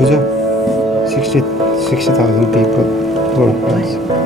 Who's 60,000 people worldwide.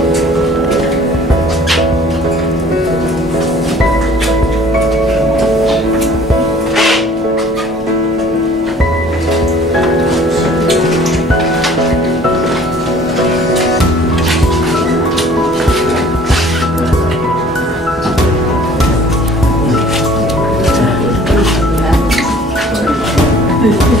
嗯嗯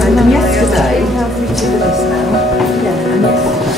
And yesterday, have we to the now? Yeah, and yesterday.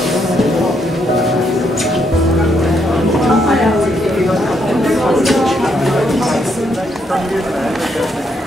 Three!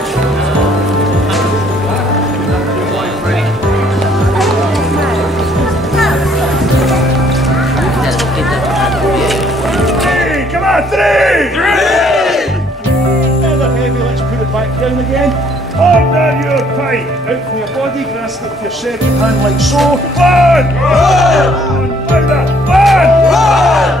Order your pike. Out from your body, grasp it with your second hand like so. One! One! Louder! One! One!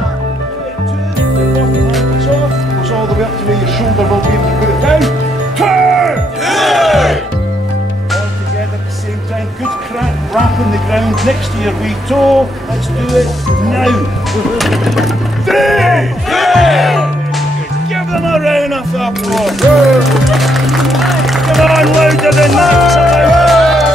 Your bottom hand comes off, goes all the way up to where your shoulder will be able to put it down. Two! Two! All together at the same time. Good crack, wrap on the ground next to your wee toe. Let's do it now. Three! Three!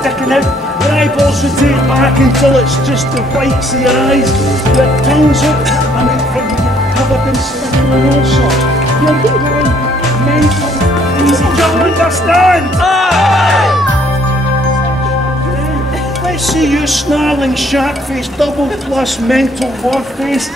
Sticking out. Eyeballs rotate back until it's just the whites of your eyes. Tongue's up and in covered in stuff the nose shot. You're mental. Do understand? Let's see you snarling shark face, double plus mental war face.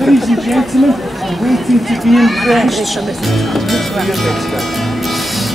Ladies and gentlemen, I'm waiting to be impressed.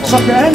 Suck it in.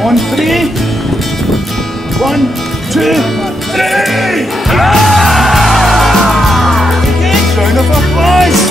On three. One, two, three. Ah! Okay, round of applause.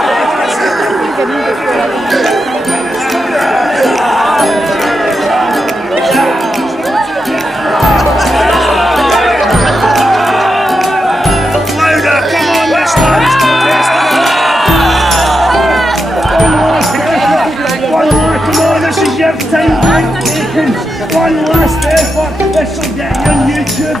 One last effort. This will get you on YouTube.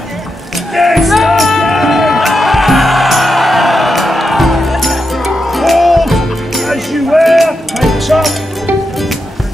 Started. Hold as you were. Pipes up.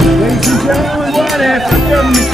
Ladies and gentlemen, one effort. Give them the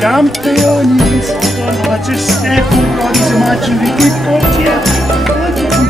Campeones, let's just step all these imaginary people here.